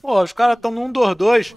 Pô, os caras tão num 2-2.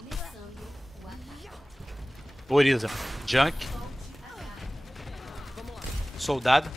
Oriza. Junk. Soldado.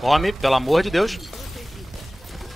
Come, pelo amor de Deus.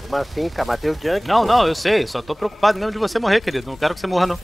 Como assim, cara? Matei o Junk. Não, pô. não, eu sei. Só tô preocupado mesmo de você morrer, querido. Não quero que você morra, não.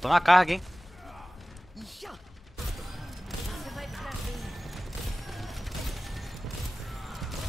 Tô na carga, hein.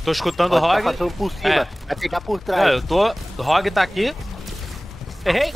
Tô escutando o Ó, tá Rog. passando por cima. É. Vai pegar por É, trás. eu tô. O Rog tá aqui. Errei?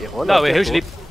Errou Não, eu errei o acertou.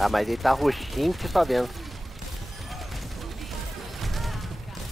Ah, mas ele tá roxinho que só vendo.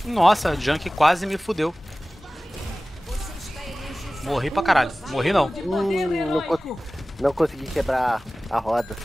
Nossa, o Junk quase me fudeu. Morri pra caralho. Morri não. Hum, não, cons- não consegui quebrar a roda.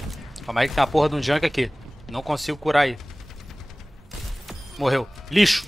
Calma aí que tem uma porra de um Junk aqui. Não consigo curar aí. Morreu. Lixo.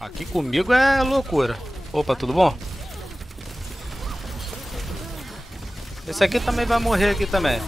Aqui comigo é loucura. Opa, tudo bom? Esse aqui também vai morrer aqui também.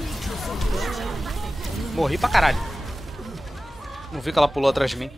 Morri pra caralho. Não vi que ela pulou atrás de mim.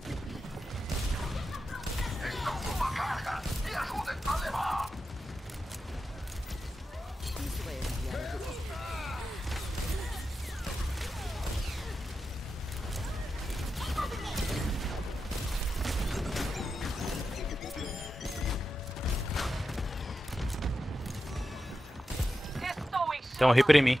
Tem um Reaper em mim.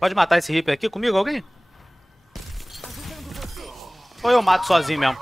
Pode matar esse Reaper aqui comigo, alguém? Ou eu mato sozinho mesmo?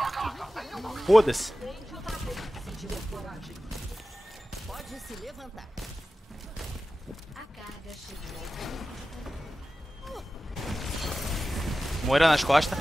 Foda-se. Moira nas costas.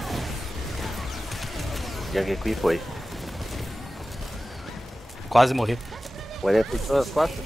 Junk aqui foi. Quase morri. Olha por suas costas.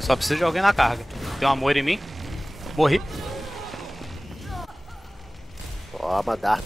Só preciso de alguém na carga. Tem uma Moira em mim. Morri. Toma, Dardo.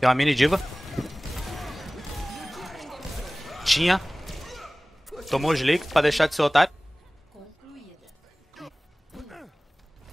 Tem uma mini diva. Tinha. Tomou o Slick pra deixar de ser otário. Concluída.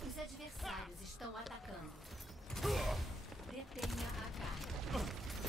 Os adversários estão atacando. Detenha a carga.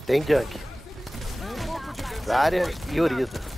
Tem Junk. Zarya e Oriza.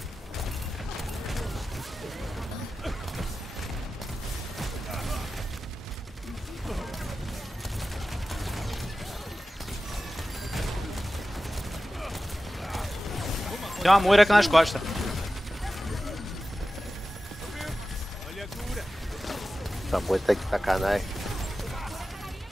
Tem uma Moira aqui nas costas. Essa moça tá de sacanagem.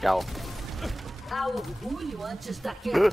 Tchau. Há orgulho antes da queda.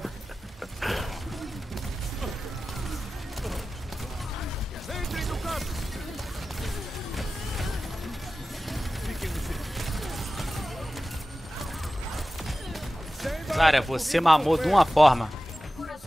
Zarya, você mamou de uma forma.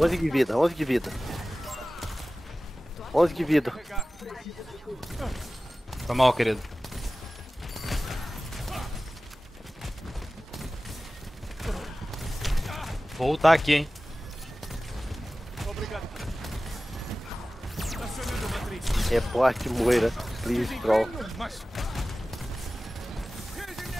11 de vida, 11 de vida. 11 de vida. Foi mal, querido. Vou voltar aqui, hein. Reporte Moira. Please troll.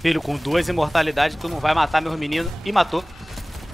Filho, com duas imortalidades tu não vai matar meus meninos. E matou.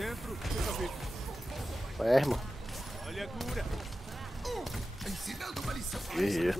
Hiper. Qual é, irmão? Ih,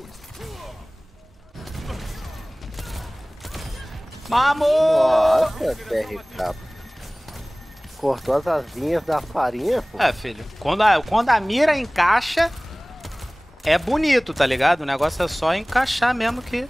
Vamos! Nossa, TRK. Cortou as asinhas da farinha, pô. É, filho. Quando a, quando a mira encaixa, é bonito, tá ligado? O negócio é só encaixar mesmo que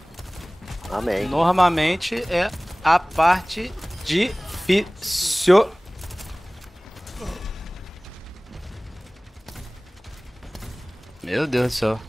Amém. normalmente é a parte difícil. Meu Deus do céu.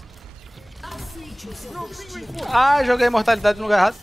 Ah, joguei imortalidade no lugar errado.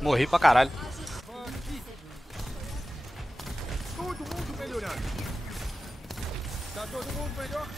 Morri pra caralho. Todo mundo melhorando. Tá todo mundo melhor?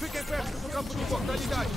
Fiquem perto do campo de imortalidade.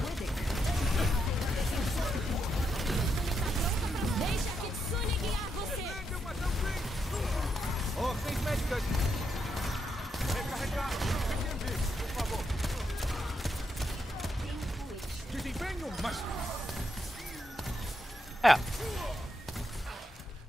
É.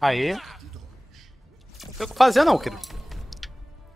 Aí. Não tem o que fazer não, querido.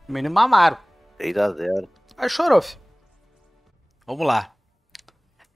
Menino mamaram. 3 a 0 Aí chorou, fi. Vamos lá.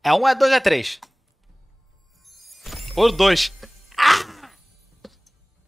É um, é dois, é três. Ou dois.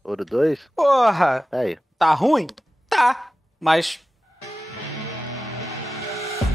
Ouro 2? Porra. Aí. Tá ruim? Tá. Mas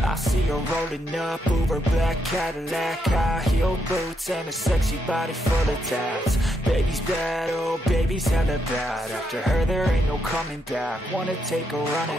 I see her rolling up, Uber black Cadillac, high heel boots and a sexy body full of tats. Baby's bad, oh baby's hella bad. After her there ain't no coming back. Wanna take a run at